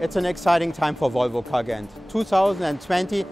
It's an exciting time for Volvo Car Ghent. 2020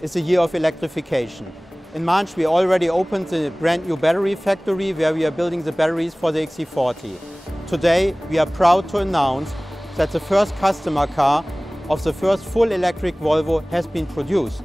is the year of electrification. In March we already opened the brand new battery factory where we are building the batteries for the XC40. Today we are proud to announce that the first customer car of the first full electric Volvo has been produced.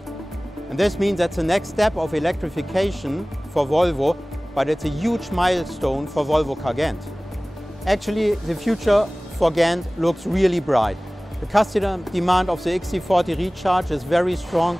And this means that the next step of electrification for Volvo, but it's a huge milestone for Volvo Car Ghent. Actually, the future for Ghent looks really bright. The customer demand of the XC40 Recharge is very strong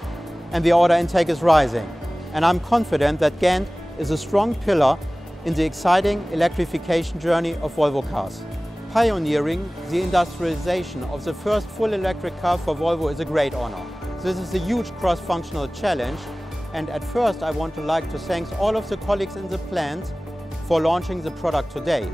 and the order intake is rising. And I'm confident that Ghent is a strong pillar in the exciting electrification journey of Volvo cars. Pioneering the industrialization of the first full electric car for Volvo is a great honor. This is a huge cross-functional challenge and at first I want to like to thank all of the colleagues in the plant for launching the product today.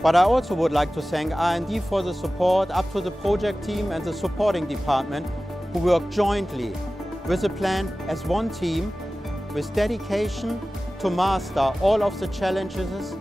But I also would like to thank R&D for the support up to the project team and the supporting department who work jointly with the plant as one team with dedication to master all of the challenges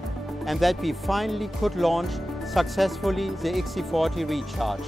and that we finally could launch successfully the XC40 Recharge.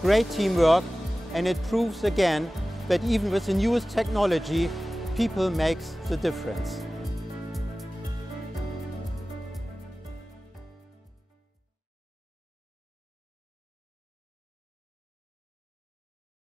Great teamwork and it proves again that even with the newest technology, people makes the difference.